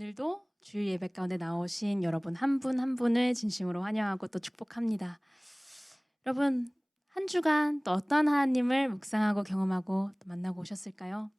오늘도 주일 예배 가운데 나오신 여러분 한 분 한 분을 진심으로 환영하고 또 축복합니다. 여러분 한 주간 또 어떤 하나님을 묵상하고 경험하고 또 만나고 오셨을까요?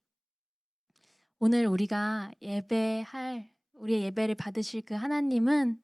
오늘 우리가 예배할 우리의 예배를 받으실 그 하나님은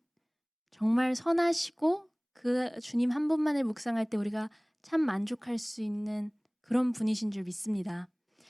정말 선하시고 그 주님 한 분만을 묵상할 때 우리가 참 만족할 수 있는 그런 분이신 줄 믿습니다.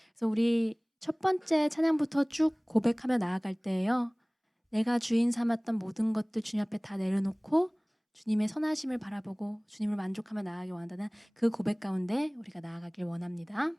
그래서 우리 첫 번째 찬양부터 쭉 고백하며 나아갈 때에요. 내가 주인 삼았던 모든 것들 주님 앞에 다 내려놓고 주님의 선하심을 바라보고 주님을 만족하며 나아가기 원한다는 그 고백 가운데 우리가 나아가길 원합니다.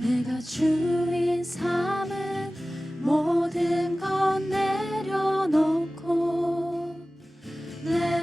내가 주인 삼은 모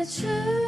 내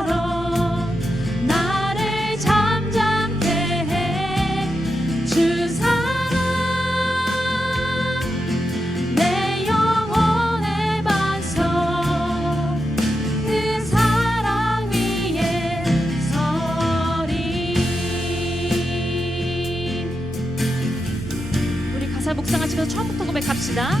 가사 묵상하시면서 처음부터 고백합시다.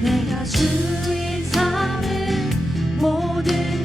내가 주인 삼은 모든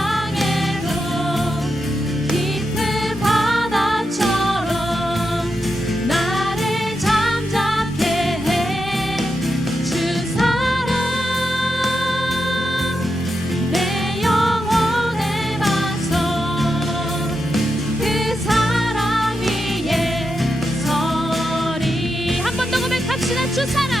Krishna Chusara.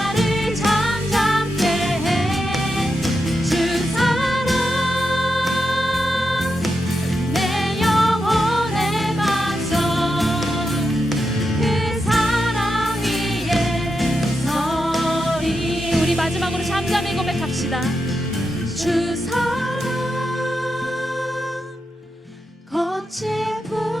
解不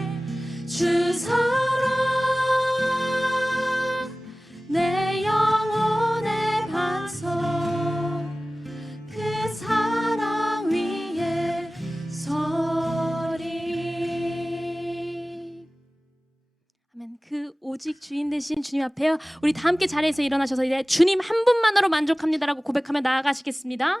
되신 주님 앞에요. 우리 다 함께 자리에서 일어나셔서 이제 주님 한 분만으로 만족합니다라고 고백하며 나아가시겠습니다.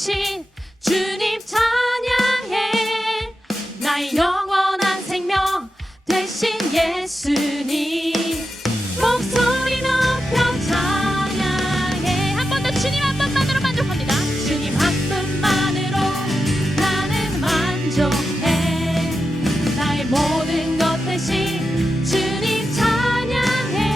心。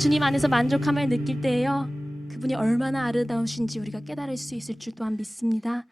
주님 안에서 만족함을 느낄 때에요. 그분이 얼마나 아름다우신지 우리가 깨달을 수 있을 줄 또한 믿습니다.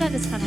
십자가 그 사랑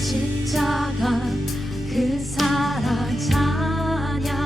십자가 그 사랑 찬양하리.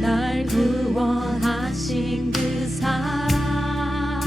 날 구원하신 그 사랑.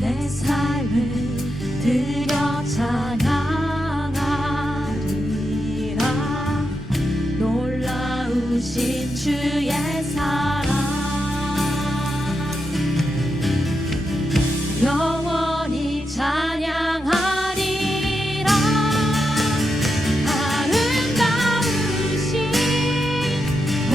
내 삶을 드려 찬양하리라. 놀라우신 주의 사랑.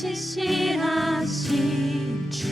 신실하신 주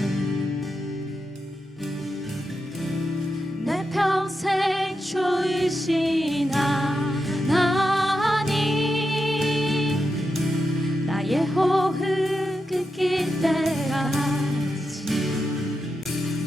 내 평생 주이신 하나님 나의 호흡 끊길 때까지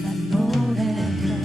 난 노래해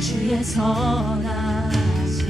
주의 선하심.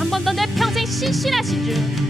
한번 더 내 평생 신실하신 주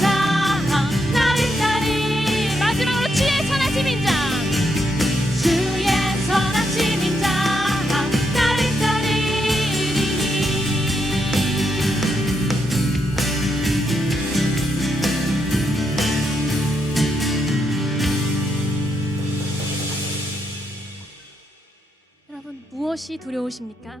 두려우십니까?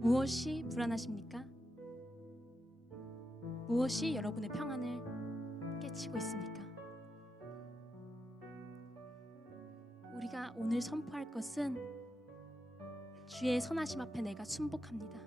무엇이 불안하십니까? 무엇이 여러분의 평안을 깨치고 있습니까? 우리가 오늘 선포할 것은 주의 선하심 앞에 내가 순복합니다.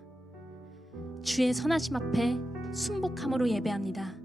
주의 선하심 앞에 순복함으로 예배합니다.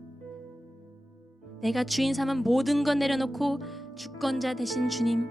내가 주인 삼은 모든 것 내려놓고 주권자 되신 주님,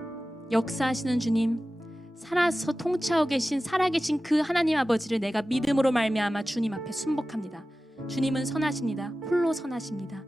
역사하시는 주님, 살아서 통치하고 계신 살아계신 그 하나님 아버지를 내가 믿음으로 말미암아 주님 앞에 순복합니다. 주님은 선하십니다. 홀로 선하십니다.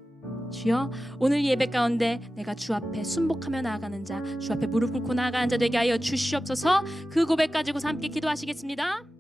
주여 오늘 예배 가운데 내가 주 앞에 순복하며 나아가는 자, 주 앞에 무릎 꿇고 나아가는 자 되게 하여 주시옵소서. 그 고백 가지고서 함께 기도하시겠습니다.